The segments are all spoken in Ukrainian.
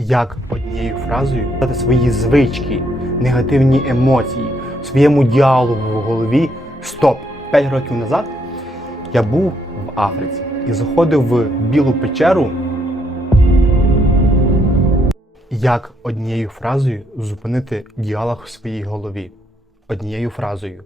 як однією фразою дати свої звички, негативні емоції, своєму діалогу в голові. Стоп! 5 років назад я був в Африці і заходив в білу печеру. Як однією фразою зупинити діалог в своїй голові? Однією фразою.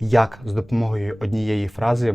Як з допомогою однієї фрази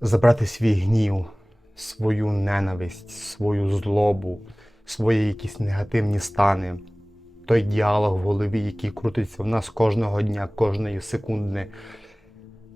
забрати свій гнів, свою ненависть, свою злобу, свої якісь негативні стани, той діалог в голові, який крутиться в нас кожного дня, кожної секунди,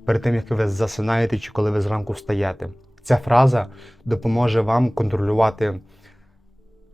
перед тим як ви засинаєте чи коли ви зранку встаєте. Ця фраза допоможе вам контролювати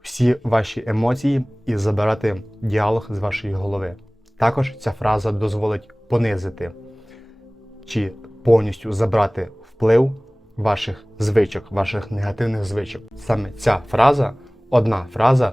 всі ваші емоції і забирати діалог з вашої голови. Також ця фраза дозволить понизити чи повністю забрати вплив ваших звичок, ваших негативних звичок. Саме ця фраза, одна фраза,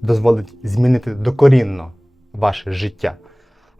дозволить змінити докорінно ваше життя.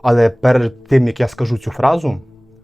Але перед тим, як я скажу цю фразу,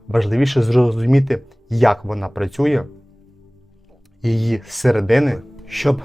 важливіше зрозуміти, як вона працює, її середини, щоб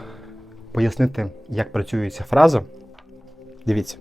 пояснити, як працює ця фраза. Дивіться.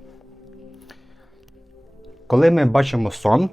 Коли ми бачимо сон,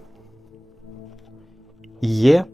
є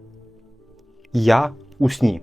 я у сні.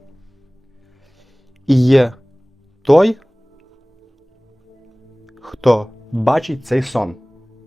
І є той, хто бачить цей сон.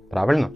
Правильно?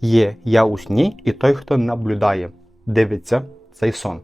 Є я у сні і той, хто наблюдає, дивиться цей сон.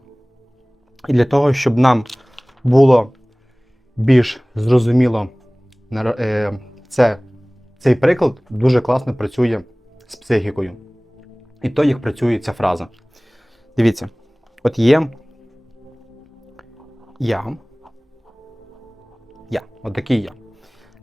І для того, щоб нам було більш зрозуміло, е, це, цей приклад дуже класно працює з психікою. І то, як працює ця фраза. Дивіться, от є я. Я. Отакий я.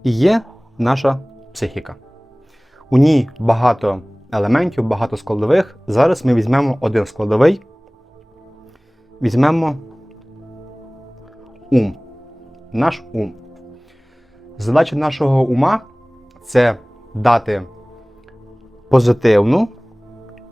І є наша психіка. У ній багато елементів, багато складових. Зараз ми візьмемо один складовий. Візьмемо ум. Наш ум. Задача нашого ума це дати позитивну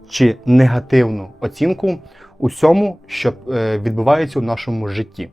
чи негативну оцінку усьому, що е, відбувається у нашому житті.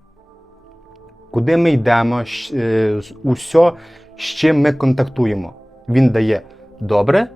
Куди ми йдемо, е, усе, з чим ми контактуємо. Він дає добре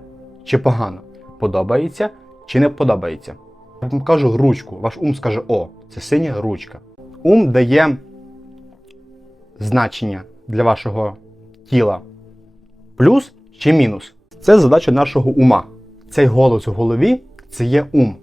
чи погано, подобається чи не подобається. Я вам кажу ручку, ваш ум скаже: О, це синя ручка. Ум дає значення для вашого тіла. Плюс чи мінус. Це задача нашого ума. Цей голос у голові це є ум.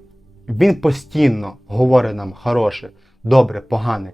Він постійно говорить нам хороше, добре, погане,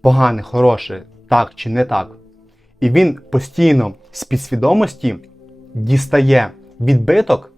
погане, хороше, так чи не так. І він постійно з підсвідомості дістає відбиток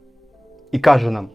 і каже нам: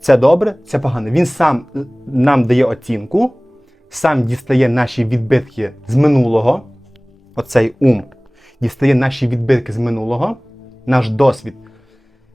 це добре, це погано. Він сам нам дає оцінку, сам дістає наші відбитки з минулого. Оцей ум дістає наші відбитки з минулого, наш досвід,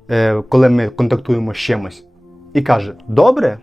е, коли ми контактуємо з чимось, і каже: добре,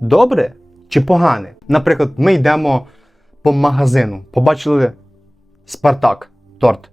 добре чи погане. Наприклад, ми йдемо по магазину, побачили Спартак, торт.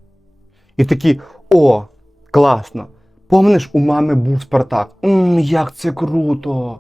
І такі: о, класно! Помниш, у мами був Спартак. Мм, як це круто!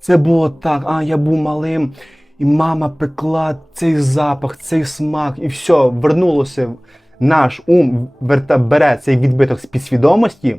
Це було так, а я був малим, і мама пекла цей запах, цей смак, і все, вернулося. Наш ум бере цей відбиток з підсвідомості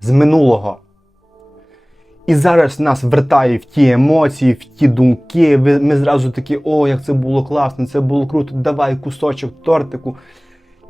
з минулого. І зараз нас вертає в ті емоції, в ті думки. Ми зразу такі, о, як це було класно, це було круто, давай кусочок тортику.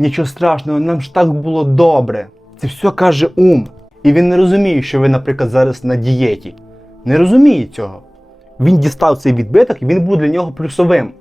Нічого страшного, нам ж так було добре. Це все каже ум. І він не розуміє, що ви, наприклад, зараз на дієті. Не розуміє цього. Він дістав цей відбиток і він буде для нього плюсовим.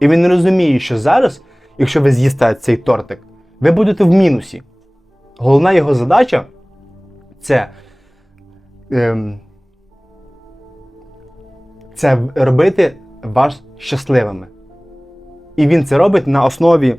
І він не розуміє, що зараз, якщо ви з'їсте цей тортик, ви будете в мінусі. Головна його задача це, ем, це робити вас щасливими. І він це робить на основі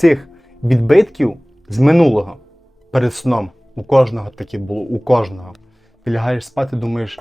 цих відбитків з минулого перед сном. У кожного таке було, у кожного. Ти лягаєш спати, думаєш,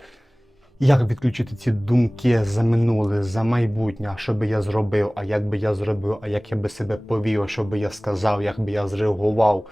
як відключити ці думки за минуле, за майбутнє, що би я зробив, а як би я зробив, а як я би себе повів, а що би я сказав, як би я зреагував.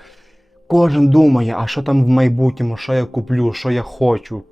Кожен думає, а що там в майбутньому, що я куплю, що я хочу.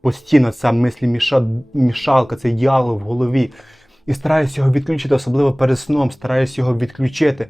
Постійно ця мислі-мішалка, цей діалог в голові. І стараюсь його відключити, особливо перед сном, стараюсь його відключити.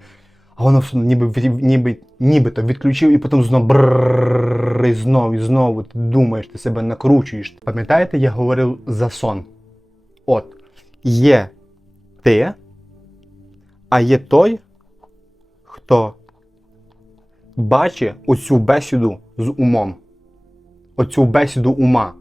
А воно все ніби, ніби, нібито відключив і потім знову бррррррр, і знову, і знову ти думаєш, ти себе накручуєш. Пам'ятаєте, я говорив за сон? От, є ти, а є той, хто бачить оцю бесіду з умом. Оцю бесіду ума.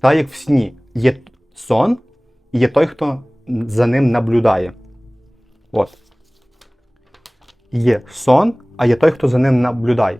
Так як в сні є сон, і є той, хто за ним наблюдає. От. Є сон, а є той, хто за ним наблюдає.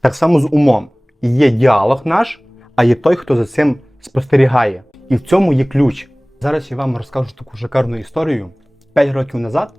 Так само з умом. Є діалог наш, а є той, хто за цим спостерігає. І в цьому є ключ. Зараз я вам розкажу таку шикарну історію. П'ять років назад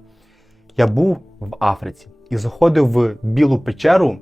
я був в Африці і заходив в білу печеру.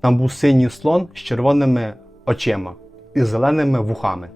Там був синій слон з червоними очима і зеленими вухами.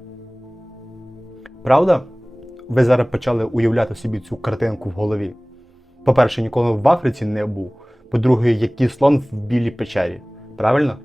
Правда? Ви зараз почали уявляти собі цю картинку в голові. По-перше, ніколи в Африці не був. По-друге, який слон в білій печері. Правильно?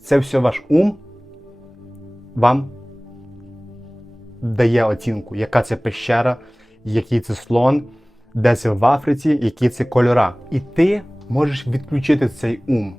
Це все ваш ум вам дає оцінку, яка це пещера, який це слон, де це в Африці, які це кольора. І ти можеш відключити цей ум.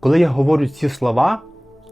Коли я говорю ці слова,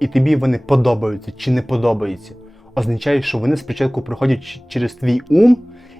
і тобі вони подобаються чи не подобаються, означає, що вони спочатку проходять через твій ум,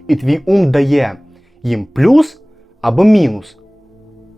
і твій ум дає їм плюс або мінус.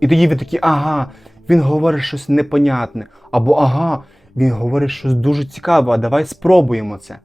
І тоді ви такі, ага, він говорить щось непонятне, або ага, він говорить щось дуже цікаве, а давай спробуємо це.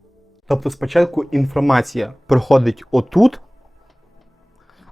Тобто спочатку інформація проходить отут,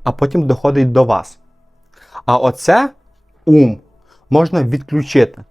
а потім доходить до вас. А оце ум можна відключити.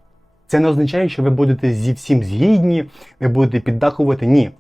Це не означає, що ви будете зі всім згідні, ви будете піддакувати. Ні.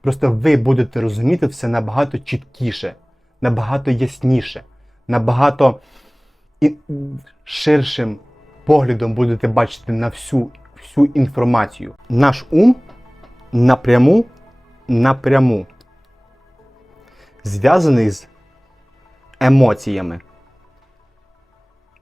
Просто ви будете розуміти все набагато чіткіше, набагато ясніше, набагато ширшим поглядом будете бачити на всю, всю інформацію. Наш ум напряму, напряму зв'язаний з емоціями.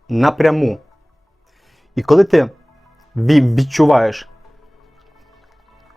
Напряму. І коли ти відчуваєш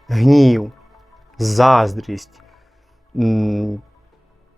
гнів, заздрість,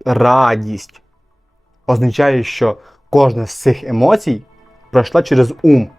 радість, означає, що кожна з цих емоцій пройшла через ум,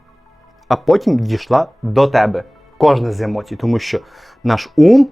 а потім дійшла до тебе. Кожна з емоцій, тому що наш ум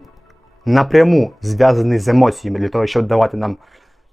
напряму зв'язаний з емоціями для того, щоб давати нам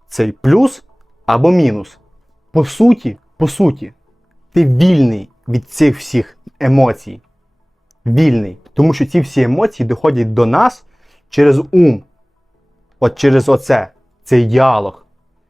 цей плюс або мінус. По суті, по суті, ти вільний від цих всіх емоцій. Вільний. Тому що ці всі емоції доходять до нас через ум. От через оце, цей діалог,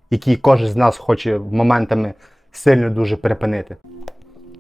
який кожен з нас хоче моментами сильно дуже перепинити.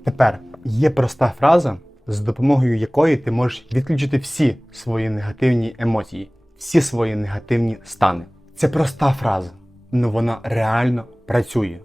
Тепер є проста фраза, з допомогою якої ти можеш відключити всі свої негативні емоції, всі свої негативні стани. Це проста фраза, але вона реально працює.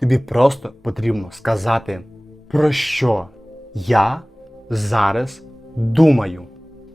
Тобі просто потрібно сказати, про що я зараз думаю.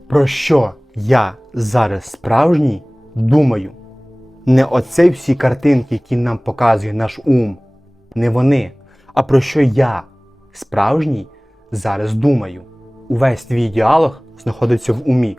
Про що я зараз справжній думаю. Не оце всі картинки, які нам показує наш ум, не вони, а про що я справжній зараз думаю. Увесь твій діалог знаходиться в умі.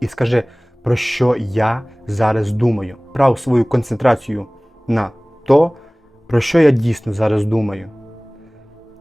І скажи, про що я зараз думаю. Прав свою концентрацію на то, про що я дійсно зараз думаю.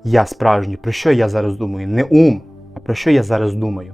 Я справжній, про що я зараз думаю? Не ум, а про що я зараз думаю.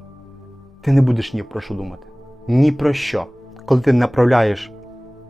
Ти не будеш ні про що думати. Ні про що. Коли ти направляєш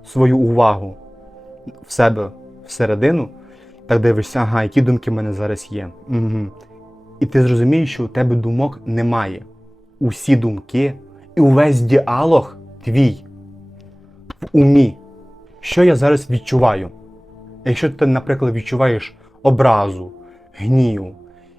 свою увагу в себе всередину, так дивишся, ага, які думки в мене зараз є. Угу. І ти зрозумієш, що у тебе думок немає. Усі думки і увесь діалог твій в умі. Що я зараз відчуваю? Якщо ти, наприклад, відчуваєш образу, гнів,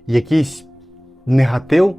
якийсь негатив,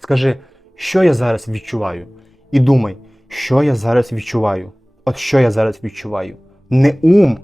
скажи, що я зараз відчуваю? І думай, що я зараз відчуваю? От що я зараз відчуваю? Не ум,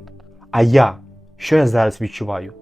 а я. Що я зараз відчуваю?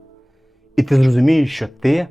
І ти зрозумієш, що ти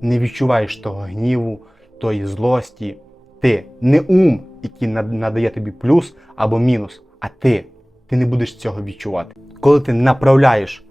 не відчуваєш того гніву, тої злості. Ти не ум, який надає тобі плюс або мінус, а ти. Ти не будеш цього відчувати. Коли ти направляєш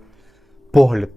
погляд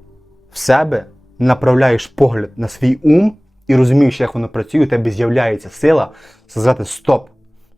в себе, направляєш погляд на свій ум і розумієш, як воно працює, у тебе з'являється сила сказати стоп,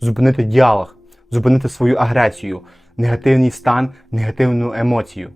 зупинити діалог, зупинити свою агресію, негативний стан, негативну емоцію.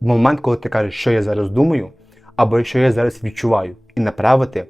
В момент, коли ти кажеш, що я зараз думаю, або якщо я зараз відчуваю, і направити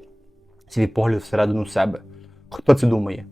свій погляд всередину себе. Хто це думає?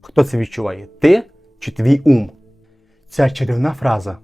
Хто це відчуває? Ти чи твій ум? Ця чарівна фраза.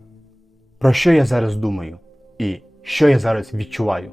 Про що я зараз думаю? І що я зараз відчуваю?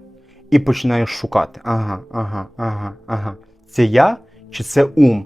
І починаєш шукати. Ага, ага, ага, ага. Це я чи це ум?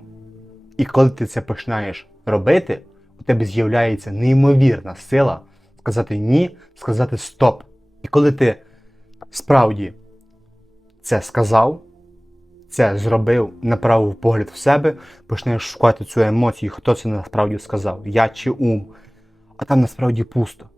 І коли ти це починаєш робити, тебе з'являється неймовірна сила сказати ні, сказати стоп. І коли ти справді це сказав, це зробив, направив погляд в себе, почнеш шукати цю емоцію, хто це насправді сказав, я чи ум. А там насправді пусто.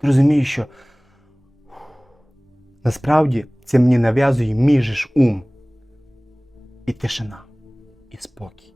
Ти розумієш, що насправді це мені нав'язує ж ум. І тишина, і спокій.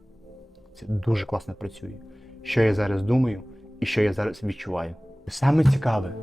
Це дуже класно працює. Що я зараз думаю і що я зараз відчуваю. Саме цікаве,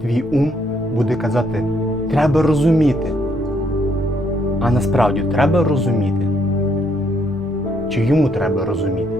твій ум буде казати, треба розуміти. А насправді треба розуміти. Чи йому треба розуміти?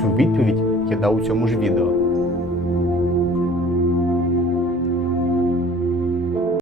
Цю відповідь я дав у цьому ж відео.